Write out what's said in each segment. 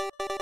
you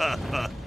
Ha ha ha!